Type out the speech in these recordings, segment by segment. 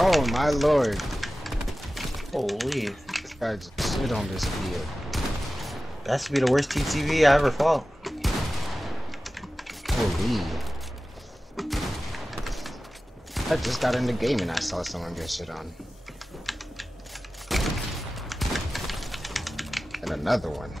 Oh my lord. Holy. This guy just shit on this field. That's to be the worst TTV I ever fought. Holy. I just got in the game and I saw someone get shit on. And another one.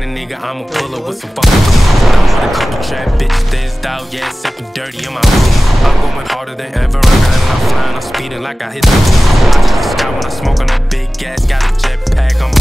Montana nigga, I'm a puller with some fucking I'm with a couple trap bitches, that's out, yeah, sipping dirty in my room. I'm going harder than ever, I'm grinding, I'm flying, I'm speeding like I hit the moon. I the sky when I smoke on that big gas, got a jetpack, I'm a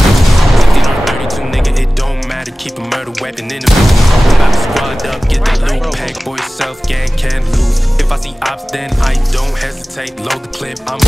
15 on 32 nigga, it don't matter, keep a murder weapon in the. About to squad up, get the loot pack, boy, self gang can't lose. If I see ops, then I don't hesitate, load the clip, I'm a.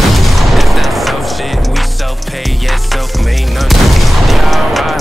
It's that self shit, we self-pay, yeah, self-made, none DIY. Self-made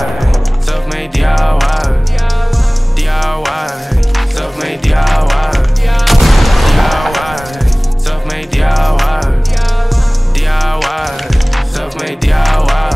Self-made DIY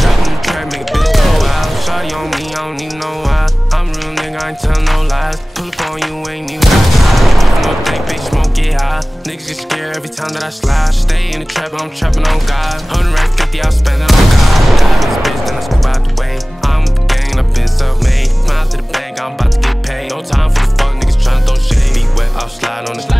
Drop in the track, make a bitch go out Shawty on me, I don't even know why. I'm real nigga, I ain't tell no lies. Pull up on you, ain't even got time. No think, bitch, smoke, get high. Niggas get scared every time that I slide. Stay in the trap, I'm trapping on God. 150, I'll spend it on God. Diamonds, bitch, then I scoop out the way. I'm the gang, I've been self-made. Smile to the bank, I'm about to get paid. No time for the fuck niggas tryna throw shade. Feet wet, I'll slide on it Gotta